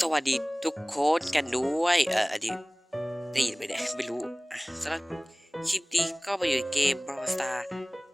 สวัสดีทุกคนกันด้วย เอออันนี้ได้ยินไหมเนี่ยไม่รู้สำหรับคลิปนี้ก็มาอยู่ในเกม Brawl Star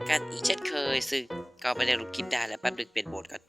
กันอีกเช่นเคย ซึ่งก็ไม่ได้ลงคลิปได้แล้วแป๊บนึงเปลี่ยนโหมดก่อน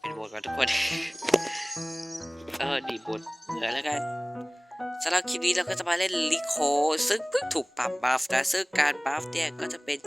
เป็นโหมดก่อนทุกคน เออดีโหมดเหนือแล้วกันสำหรับคลิปนี้เราก็จะมาเล่นลิโค ซึ่งเพิ่งถูกปรับบัฟนะ ซึ่งการบัฟเนี่ยก็จะเป็น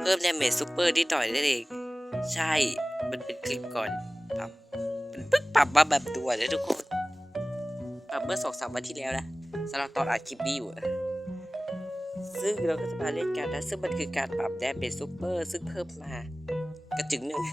เพิ่มดาเมจซูเปอร์นิดหน่อยนั่นเอง ใช่ มันเป็นคลิปก่อนปรับ เพิ่งปรับมาแบบด่วนเลยทุกคนปรับเมื่อสองสามวันที่แล้วนะสำหรับตอนอัดคลิปนี้อยู่ ซึ่งเราก็จะมาเล่นกันนะ ซึ่งมันคือการปรับแดมเบซูเปอร์ ซึ่งเพิ่มมากระจึงหนึ่ง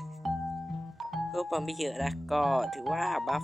เพิ่มมาไม่เยอะนะ ก็ถือว่าบัฟ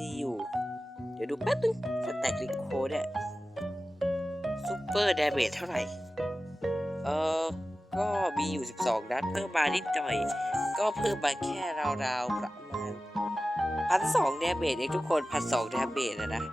ดีอยู่ เดี๋ยวดูแป๊บนึงสแต็กลิโคเนี่ยซูเปอร์ดาเมจเท่าไหร่ เออก็มีอยู่ 12 นัดเพิ่มมานิดหน่อย ก็เพิ่มมาแค่ราวๆประมาณ พันสองเดเมจเองทุกคนพันสองเดเมจนะนะ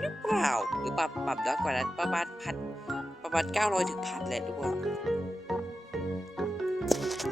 หรือเปล่าหรือปรับปรับน้อยกว่านั้นประมาณพันประมาณเก้าร้อยถึงพันเลยทุกคน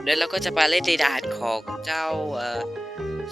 เดี๋ยวเราก็จะมาเล่นในด่านของเจ้าเอ่อ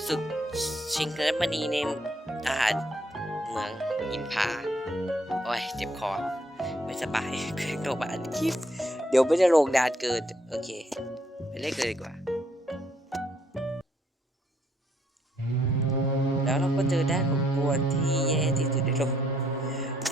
ศึกชิงเกิร์มณีในด่านเมืองอินพาโอ้ยเจ็บคอ ไม่สบายเพิ่งโทรมาอัดคลิป เดี๋ยวไม่ได้ลงนานเกิน โอเค ไปเล่นกันเลยดีกว่า แล้วเราก็เจอด้านของตัวที่แย่ที่สุดในโลก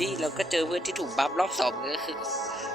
นี่เราก็เจอเพื่อนที่ถูกบัฟรอบสองก็คือ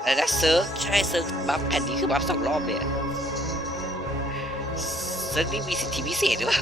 อะไรนะเซิร์ฟใช่เซิร์ฟบัฟแผ่นนี้คือบัฟสองรอบเลยเซิร์ฟนี่มีสิทธิพิเศษด้วย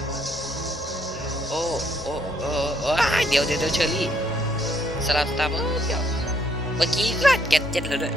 โอ้โอ้โอ้โอ้อ้าเดี๋ยวเดี๋ยวเดี๋ยวเชอรี่สลับสตาร์เบอร์เดี๋ยวเมื่อกี้ลั่นแกนเจ็ดแล้วด้วย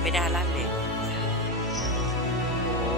ไม่ได้ลั่นเลยโอ้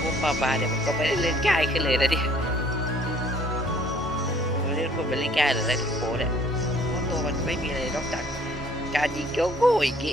พวกปาบาเนี่ยมันก็ไม่ได้เล่นง่ายขึ้นเลยนะเนี่ย เล่นเป็นเล่นแก้หรืออะไรทุกโค้ดเนี่ยเพราะตัวมันไม่มีอะไรนอกจากการยิงเกี้ยวโก้อีกที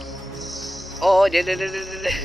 โอ้เดี๋ยวเดี๋ยวเดี๋ยวเดี๋ยวเดี๋ยว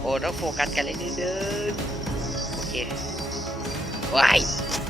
โอ้ต้องโฟกัสกันเลยนิดนึงโอเคว้าย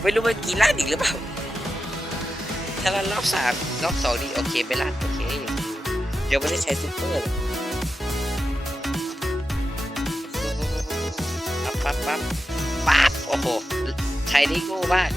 ไม่รู้ว่ากี่ล้านอีกหรือเปล่าถ้าล้านรอบสามรอบสองนี่โอเคไม่ล้านโอเคเดี๋ยวไม่ได้ใช้ซุปเปอร์ปั๊บปั๊บปั๊บ โอ้โห ใช้ได้โง่มาก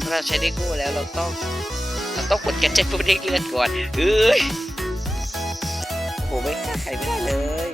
ถ้าเราใช้ได้โง่แล้วเราต้องเราต้องกดแกนเจ็ตเพื่อเด้เลือดก่อนเอ้ยโอ้โหไม่ฆ่าใครไม่ได้เลย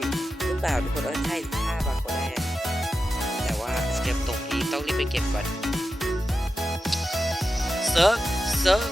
หรือเปล่าทุกคนว่าใช่ฆ่าบางคนได้นะแต่ว่าเก็บตรงนี้ต้องรีบไปเก็บก่อนเซิร์ฟเซิร์ฟ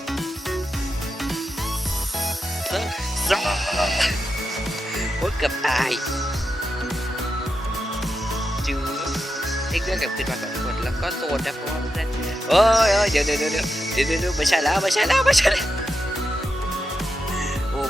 เซิร์ฟเซิร์ฟโอ้เกือบตาย เด้งเลือดกลับขึ้นมาก่อนทุกคนแล้วก็โซนนะเพราะว่าเพื่อนเอ้ยเอ้ยเดี๋ยวเดี๋ยวเดี๋ยวเดี๋ยวเดี๋ยวเดี๋ยวไม่ใช่แล้วไม่ใช่แล้วไม่ใช่แล้วโอ้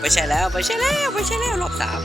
ไม่ใช่แล้วไม่ใช่แล้วไม่ใช่แล้วรอบสาม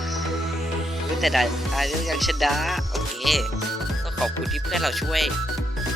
รู้แต่ได้ตายเรื่องยังชนะโอเคต้องขอบคุณที่เพื่อนเราช่วย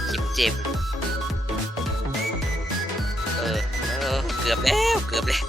คิมเจมเออเออเกือบแล้วเกือบแล้ว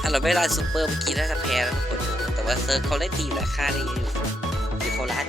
ถ้าเราไม่รันซูเปอร์เมื่อกี้น่าจะแพ้แล้วทุกคนแต่ว่าเซิร์ฟเขาเล่นดีอยู่แล้วค่านี้อยู่คือเขาล้าน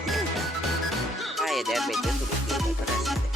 เดียวใช่แดนเมจเยอะสุดในเกมเลยก็น่าใช่เลย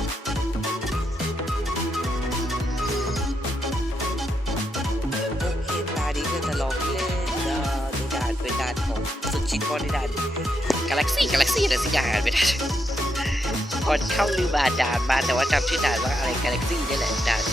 โอเคตานี้ก็จะลองเล่นเอ่อด่านเป็นด่านของสุดชิงบอลด่านกาแล็กซี่กาแล็กซี่อะไรสักอย่างอ่านไม่ได้ก่อเข้าลืมอ่านด่านมาแต่ว่าจำชื่อด่านว่าอะไรกาแล็กซี่นี่แหละด่าน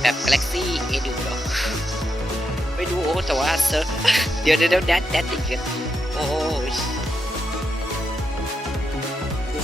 แบบกาแล็กซี่เอดูหรอไม่รู้โอ้แต่ว่าเซิร์ฟเดี๋ยวเดี๋ยวเดี๋ยวแดดแดดอีกแล้วโอ้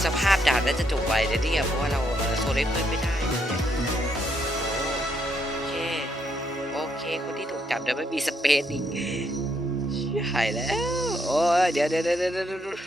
สภาพด่านน่าจะจบไวนะเนี่ยเพราะว่าเราโซเล่เพิ่มไม่ได้โอเค โอเคคนที่ถูกจับเดี๋ยวไม่มีสเปซอีกหายแล้ว โอ้ยเดี๋ยวเดี๋ยวเดี๋ยวเดี๋ยวเดี๋ยว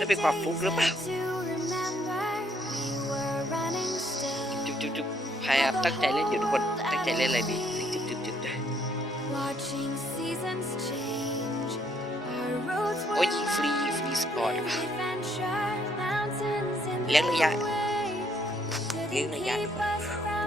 จะเป็นความฟุกหรือเปล่าจุ๊บจุ๊บจุ๊บพยายามตั้งใจเล่นอยู่ทุกคนตั้งใจเล่นอะไรดี เลี้ยงระยะเลี้ยงระยะ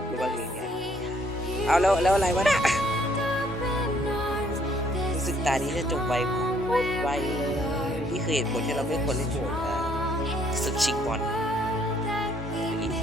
หรือว่าเลี้ยงระยะเอาแล้วแล้วอะไรวะน่ะรู้สึกตานี้จะจบไวไวนี่คือเหตุผลที่เราไม่ควรเล่นโหมดเอ่อศึกชิงบอล that we made.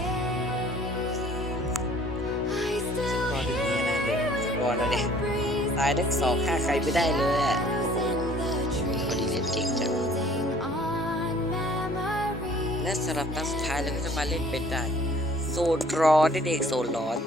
I ชิง still บอลนี่แน่เลยชิงบอลแล้วเนี่ย breathe ายทั้สองฆ่าใครไม่ได้เลยอะ และสำหรับตาสุดท้ายเราก็จะมาเล่นเป็นด่านโซนร้อนนั่นเองโซนร้อน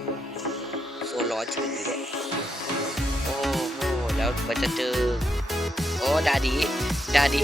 โซนร้อนชื่อนี้เนี่ยโอ้โหแล้วมันจะเจอโอ้ดาดีดาดี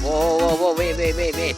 โว้โว้โว้เว้เว้เว้เว้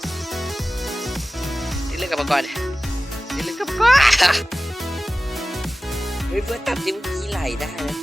นี่เรื่องกลับมาก่อนนี่เรื่องกลับมาก่อนเฮ้ยเพื่อนตัดนิ้วกี้ไหลได้นะ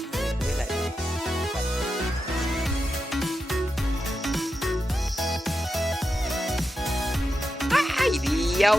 ดียว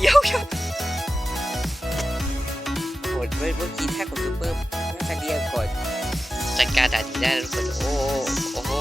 เดียวครับโหดเว้ยเมื่อกี้ถ้ากดซูเปอร์น่าจะเดียวก่อนจัดการด่านนี้ได้แล้วทุกคนโอ้โอ้โห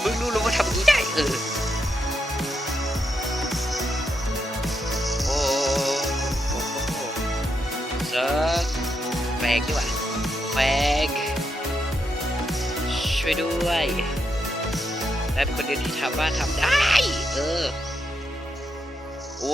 เพิ่งรู้เลยว่าทำอย่างนี้ได้เออโอ้โหเซิร์ฟแฟกดีกว่าแฟกช่วยด้วยและเป็นคนเดียวที่ทำว่าทำได้ เออ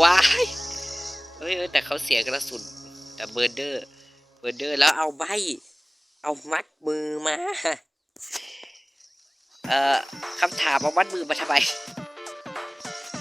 ว้ายเฮ้ยแต่เขาเสียกระสุนแต่เบอร์เดอร์ เบอร์เดอร์แล้วเอาใบ เอามัดมือมา เอ่อคำถามเอามัดมือมาทำไม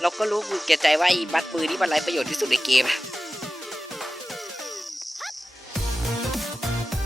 เราก็รู้มือแก่ใจว่าอ้มัดมือนี่มันไรประโยชน์ที่สุดในเกมอะ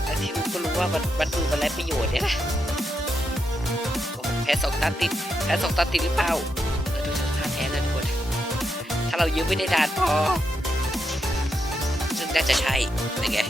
แต่ที่รู้ก็รู้ว่ามันมัดมือมันไรประโยชน์เนี่ยนะแพ้สองตันติดแพ้สองตันติดหรือเปล่า เรายืมไม่ได้นานพอ ซึ่งน่าจะใช่เป็นไง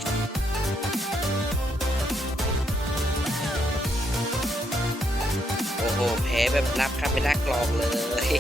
โอ้โหแพ้แบบนับครับเป็นนักลองเลย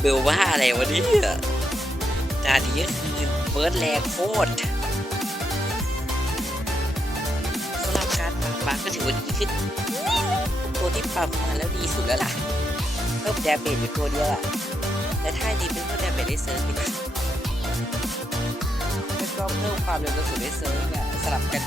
เบลว่าอะไรวะเนี่ยจานนี้คือเบิร์ดแรงโคตรสำหรับการปรับบักก็ถือว่าดีขึ้น ตัวที่ปรับมาแล้วดีสุดแล้วล่ะเพิ่มแดเมจอยู่ตัวเดียวอะ แต่ถ้าดีเป็นเพิ่มแดเมจได้เซิร์ฟอีกนะแล้วก็เพิ่มความเร็วกระสุนได้เซิร์ฟอะสลับกัน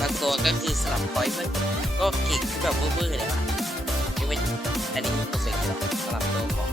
บางตัวก็คือสลับพอยต์มันก็เก่งขึ้นแบบเวอร์ๆเลยอะยังไม่อันนี้เพอร์เฟกต์เลยอะสลับตัวของ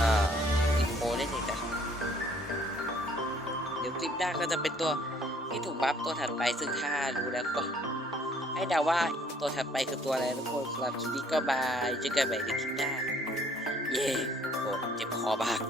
อ่าอินโฟได้เลยจ้ะเดี๋ยวคลิปหน้าก็จะเป็นตัวที่ถูกบัฟตัวถัดไปซึ่งถ้ารู้แล้วก็ให้เดาว่าตัวถัดไปคือตัวอะไรทุกคนสำหรับคลิปนี้ก็บายเจอกันใหม่ในคลิปหน้า เย่โอ้เจ็บคอมาก